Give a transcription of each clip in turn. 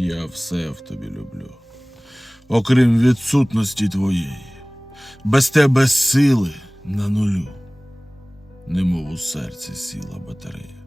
Я все в тобі люблю. Окрім відсутності твоєї, без тебе сили на нулю, немов у серці сіла батарея.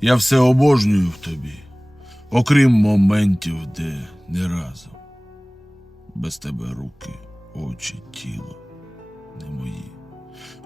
Я все обожнюю в тобі, окрім моментів, де не разом. Без тебе руки, очі, тіло не мої,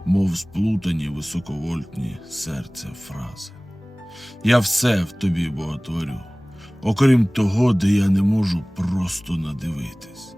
мов сплутані високовольтні серця фрази. Я все в тобі боготворю, окрім того, де я не можу просто надивитись.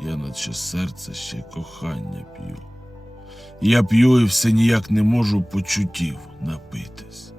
Я наче серце ще кохання п'ю. Я п'ю і все ніяк не можу почуттів напитись.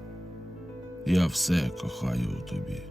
Я все кохаю у тобі,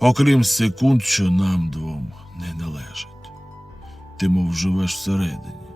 окрім секунд, що нам двом не належать. Ти, мов живеш всередині,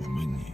в мені,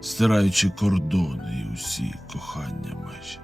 стираючи кордони і усі кохання межі.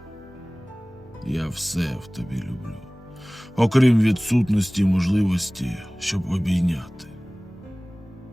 Я все в тобі люблю, окрім відсутності можливості, щоб обійняти.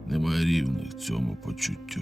Немає рівних цьому почуттю.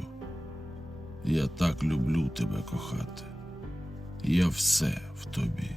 Я так люблю тебе кохати. Я все в тобі